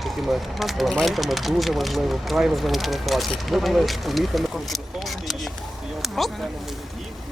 такими елементами дуже важливо, вкрай важливо користуватися. Ви були повсякденному житті.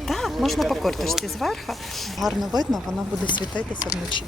Так, можна по корточці зверху. Гарно видно, воно буде світитися вночі.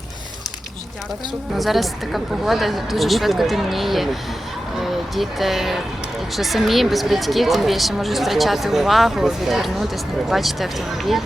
Ну, зараз така погода дуже швидко темніє. Е, Діти, якщо самі без батьків, тим більше можуть втрачати увагу, відвернутися, не побачити автомобіль.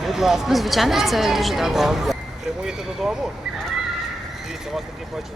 Ну, звичайно, це дуже добре. Прямуєте додому? Дивіться, у вас такі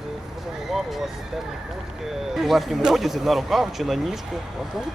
звернув увагу, у вас темні куртки. У верхньому одязі на рукав чи на ніжку.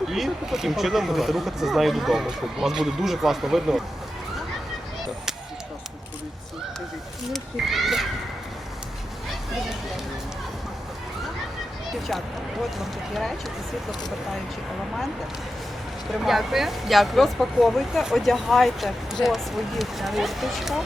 І таким чином будете рухатися з нею додому. У вас буде дуже класно видно. Дівчатка, от вам такі речі, це світлоповертаючі елементи. Дякую. Дякую. Розпаковуйте, одягайте по своїх курточках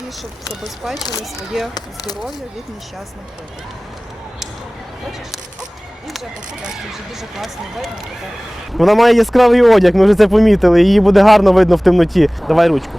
і щоб забезпечили своє здоров'я від нещасних випадків. Бачиш? І вже покупати, вже дуже класно видно. Вона має яскравий одяг, ми вже це помітили. Її буде гарно видно в темноті. Давай ручку.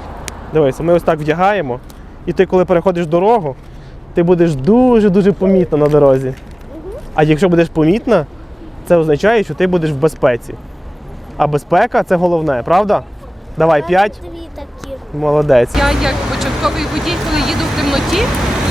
Дивися, ми ось так вдягаємо. І ти, коли переходиш дорогу, ти будеш дуже-дуже помітна на дорозі. А якщо будеш помітна, це означає, що ти будеш в безпеці. А безпека це головне, правда? Давай, п'ять. Молодець. Я як початковий водій, коли їду в темноті,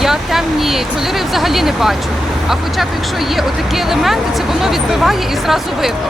я темні кольори взагалі не бачу. А хоча б якщо є отакі елементи, це воно відбиває і зразу видно.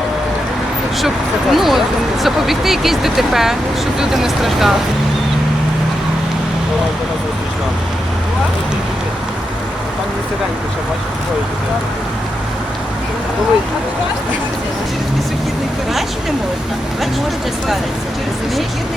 Щоб ну, запобігти якийсь ДТП, щоб люди не страждали. Там не сиденько, ще бачиш, двоє Через пішохідний перехід не можна. Можете ставитися. Через пішохідний.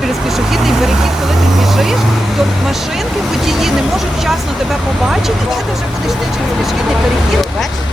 Через пішохідний перехід, коли ти біжиш, то машинки, водії не можуть вчасно тебе побачити. Коли ти вже будеш йти через пішохідний перехід,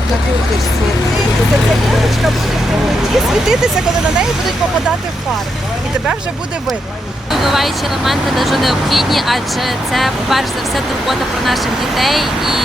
то ти будеш світитися. Ця курочка буде в темноті світитися, коли на неї будуть попадати фари. І тебе вже буде видно. Вбиваючі елементи дуже необхідні, адже це перш за все турбота про наших дітей, і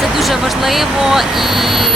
це дуже важливо. І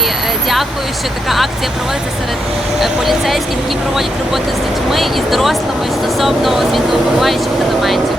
е, дякую, що така акція проводиться серед е, поліцейських, які проводять роботу з дітьми і з дорослими стосовно світловибиваючих елементів.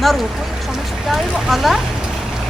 на руку, якщо ми чіпляємо, але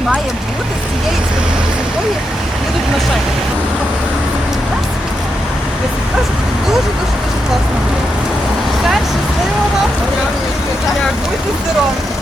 має бути з цієї сторони, з якої їдуть машини. Раз. Ось якраз буде дуже-дуже дуже класно. Все, щасливо вам. Будьте здорові.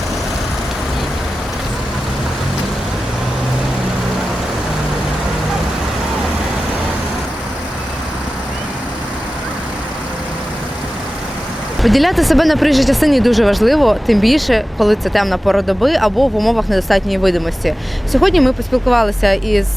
Поділяти себе на прижиття частині дуже важливо, тим більше, коли це темна пора доби або в умовах недостатньої видимості. Сьогодні ми поспілкувалися із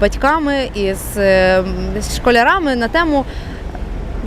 батьками, із е, з школярами на тему.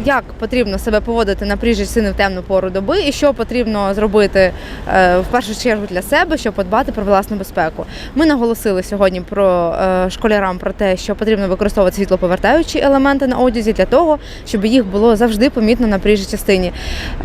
Як потрібно себе поводити на проїжджій частині в темну пору доби, і що потрібно зробити е, в першу чергу для себе, щоб подбати про власну безпеку. Ми наголосили сьогодні про е, школярам про те, що потрібно використовувати світлоповертаючі елементи на одязі для того, щоб їх було завжди помітно на проїжджій частині.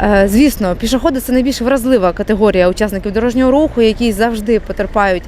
Е, Звісно, пішоходи це найбільш вразлива категорія учасників дорожнього руху, які завжди потерпають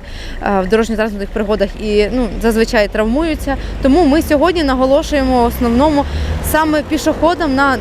в дорожньо-транспортних пригодах і ну, зазвичай травмуються. Тому ми сьогодні наголошуємо в основному саме пішоходам на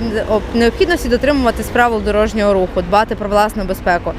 необхідності дотримуватись правил дорожнього руху, дбати про власну безпеку.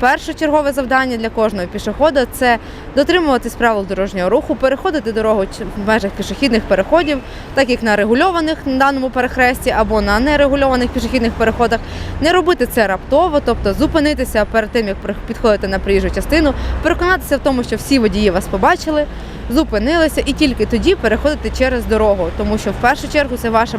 Першочергове завдання для кожного пішохода це дотримуватись правил дорожнього руху, переходити дорогу в межах пішохідних переходів, так як на регульованих на даному перехресті або на нерегульованих пішохідних переходах. Не робити це раптово, тобто зупинитися перед тим, як підходити на проїжджу частину, переконатися в тому, що всі водії вас побачили, зупинилися і тільки тоді переходити через дорогу, тому що в першу чергу це ваша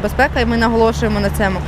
безпека, і ми наголошуємо на цьому.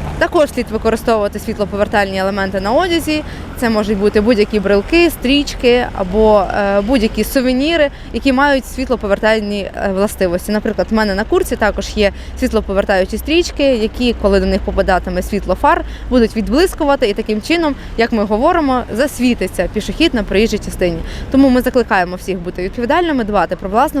Також слід використовувати світлоповертальні елементи на одязі. Це можуть бути будь-які брелки, стрічки або е, будь-які сувеніри, які мають світлоповертальні е, властивості. Наприклад, в мене на курсі також є світлоповертаючі стрічки, які, коли до них попадатиме світло фар, будуть відблискувати і таким чином, як ми говоримо, засвітиться пішохід на проїжджій частині. Тому ми закликаємо всіх бути відповідальними, дбати про власну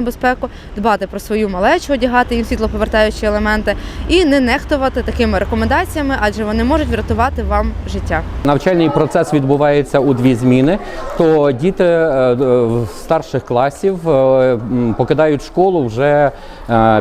безпеку, дбати про свою малечу, одягати їм світлоповертаючі елементи і не нехтувати такими рекомендаціями, адже вони можуть врятувати вам життя. Навчальний процес відбувається відбувається у дві зміни, то діти е, е, старших класів е, покидають школу вже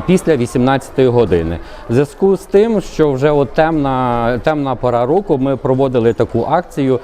після 18 години. В зв'язку з тим, що вже от темна, темна пора року, ми проводили таку акцію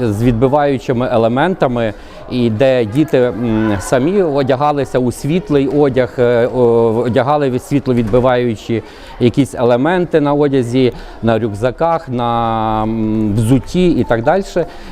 з відбиваючими елементами, і де діти самі одягалися у світлий одяг, е, одягали від світловідбиваючі якісь елементи на одязі, на рюкзаках, на взутті і так далі.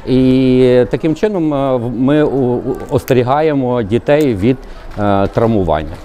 І таким чином е, ми остерігаємо дітей від е, травмування.